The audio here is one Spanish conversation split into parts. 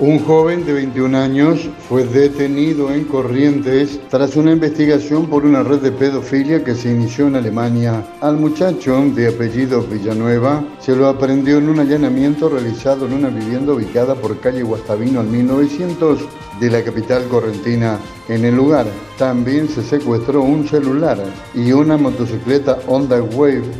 Un joven de 21 años fue detenido en Corrientes tras una investigación por una red de pedofilia que se inició en Alemania. Al muchacho, de apellido Villanueva, se lo aprendió en un allanamiento realizado en una vivienda ubicada por calle Guastavino al 1900 de la capital correntina. En el lugar también se secuestró un celular y una motocicleta Honda Wave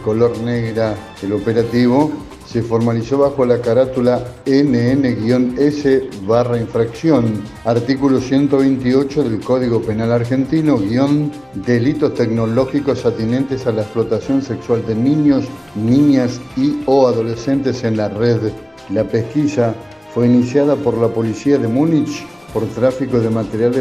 color negra. El operativo se formalizó bajo la carátula NN-S barra infracción, artículo 128 del Código Penal Argentino, guion delitos tecnológicos atinentes a la explotación sexual de niños, niñas y o adolescentes en la red. La pesquisa fue iniciada por la policía de Múnich por tráfico de material de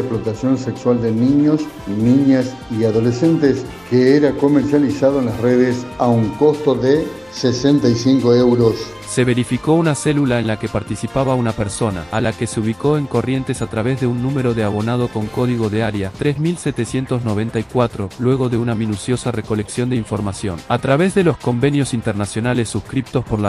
explotación sexual de niños, niñas y adolescentes que era comercializado en las redes a un costo de 65 euros. Se verificó una célula en la que participaba una persona, a la que se ubicó en Corrientes a través de un número de abonado con código de área 3794, luego de una minuciosa recolección de información. A través de los convenios internacionales suscriptos por la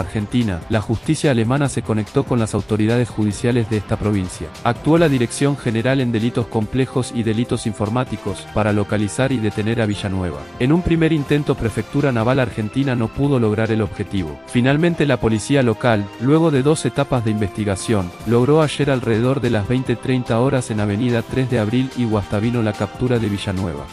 Argentina, la justicia alemana se conectó con las autoridades judiciales de esta provincia. Actuó la Dirección General en Delitos Complejos y Delitos Informáticos para localizar y detener a Villanueva. En un primer intento Prefectura Naval Argentina no pudo lograr el objetivo. Finalmente la policía local, luego de dos etapas de investigación, logró ayer alrededor de las 20-30 horas en Avenida 3 de Abril y Guastavino la captura de Villanueva.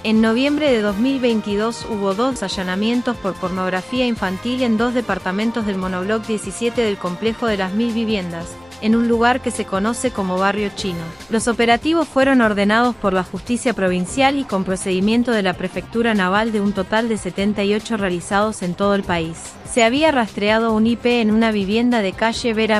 En noviembre de 2022 hubo dos allanamientos por pornografía infantil en dos departamentos del monobloc 17 del complejo de las mil viviendas, en un lugar que se conoce como Barrio Chino. Los operativos fueron ordenados por la Justicia Provincial y con procedimiento de la Prefectura Naval de un total de 78 realizados en todo el país. Se había rastreado un IP en una vivienda de calle Vera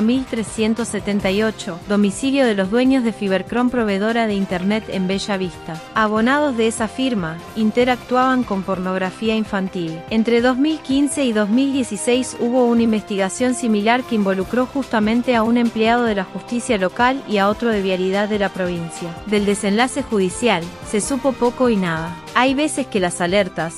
1378, domicilio de los dueños de Fibercron proveedora de Internet en Bella Vista. Abonados de esa firma, interactuaban con pornografía infantil. Entre 2015 y 2016 hubo una investigación similar que involucró justamente a un empleado de la justicia local y a otro de vialidad de la provincia. Del desenlace judicial, se supo poco y nada. Hay veces que las alertas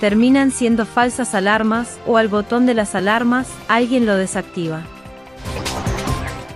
terminan siendo falsas alarmas o al botón de las alarmas alguien lo desactiva.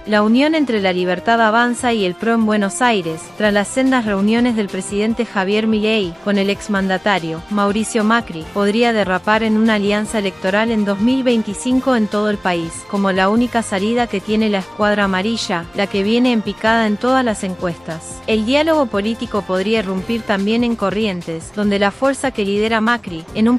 La unión entre la Libertad Avanza y el PRO en Buenos Aires, tras las sendas reuniones del presidente Javier Milei con el exmandatario Mauricio Macri, podría derrapar en una alianza electoral en 2025 en todo el país, como la única salida que tiene la escuadra amarilla, la que viene en picada en todas las encuestas. El diálogo político podría irrumpir también en Corrientes, donde la fuerza que lidera Macri, en un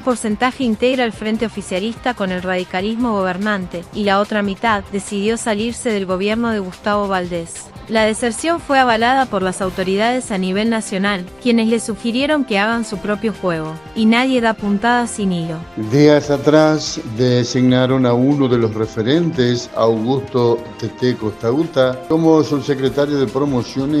porcentaje integra el frente oficialista con el radicalismo gobernante, y la otra mitad decidió salirse del gobierno de Gustavo Valdés. La deserción fue avalada por las autoridades a nivel nacional, quienes le sugirieron que hagan su propio juego, y nadie da puntada sin hilo. Días atrás designaron a uno de los referentes, Augusto Tete Costaguta, como subsecretario de Promoción e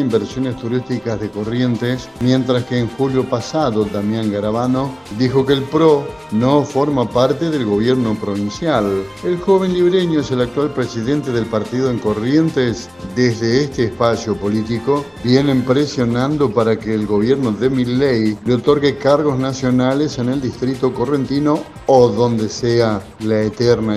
Inversiones Turísticas de Corrientes, mientras que en julio pasado Damián Garabano dijo que el PRO no forma parte del gobierno provincial. El joven libreño es el actual presidente del partido en Corrientes desde este este espacio político vienen presionando para que el gobierno de Milley le otorgue cargos nacionales en el distrito correntino o donde sea. La eterna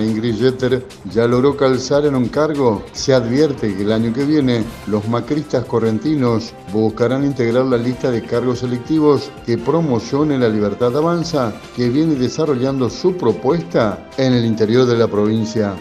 Ingrid Jeter ya logró calzar en un cargo. Se advierte que el año que viene los macristas correntinos buscarán integrar la lista de cargos electivos que promocione la libertad avanza que viene desarrollando su propuesta en el interior de la provincia.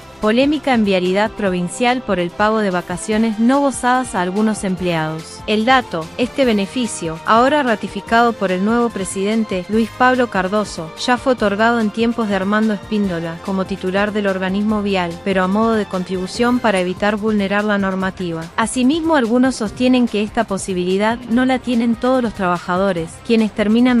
Polémica en vialidad provincial por el pago de vacaciones no gozadas a algunos empleados. El dato, este beneficio, ahora ratificado por el nuevo presidente Luis Pablo Cardoso, ya fue otorgado en tiempos de Armando Espíndola como titular del organismo vial, pero a modo de contribución para evitar vulnerar la normativa. Asimismo, algunos sostienen que esta posibilidad no la tienen todos los trabajadores, quienes terminan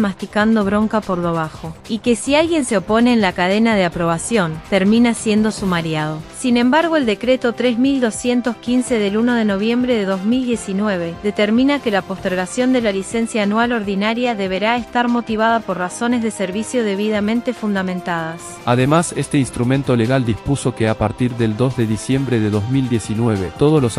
masticando bronca por lo bajo, y que si alguien se opone en la cadena de aprobación, termina siendo sumariado. Sin embargo, el decreto 3215 del 1 de noviembre de 2019 determina que la postergación de la licencia anual ordinaria deberá estar motivada por razones de servicio debidamente fundamentadas. Además, este instrumento legal dispuso que a partir del 2 de diciembre de 2019, todos los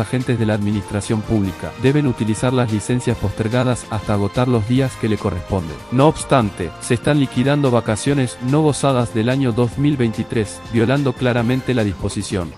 agentes de la administración pública deben utilizar las licencias postergadas hasta agotar los días que le corresponden. No obstante, se están liquidando vacaciones no gozadas del año 2023, violando claramente la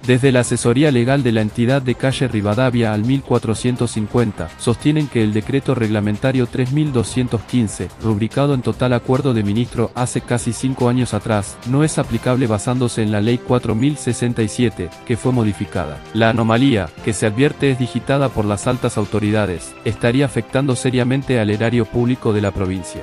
Desde la asesoría legal de la entidad de calle Rivadavia al 1450, sostienen que el decreto reglamentario 3215, rubricado en total acuerdo de ministro hace casi cinco años atrás, no es aplicable basándose en la ley 4067, que fue modificada. La anomalía, que se advierte es digitada por las altas autoridades, estaría afectando seriamente al erario público de la provincia.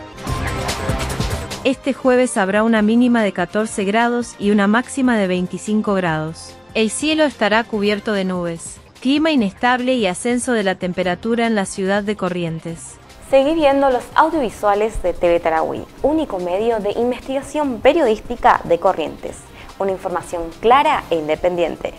Este jueves habrá una mínima de 14 grados y una máxima de 25 grados. El cielo estará cubierto de nubes. Clima inestable y ascenso de la temperatura en la ciudad de Corrientes. Seguí viendo los audiovisuales de TV Tarahui, único medio de investigación periodística de Corrientes. Una información clara e independiente.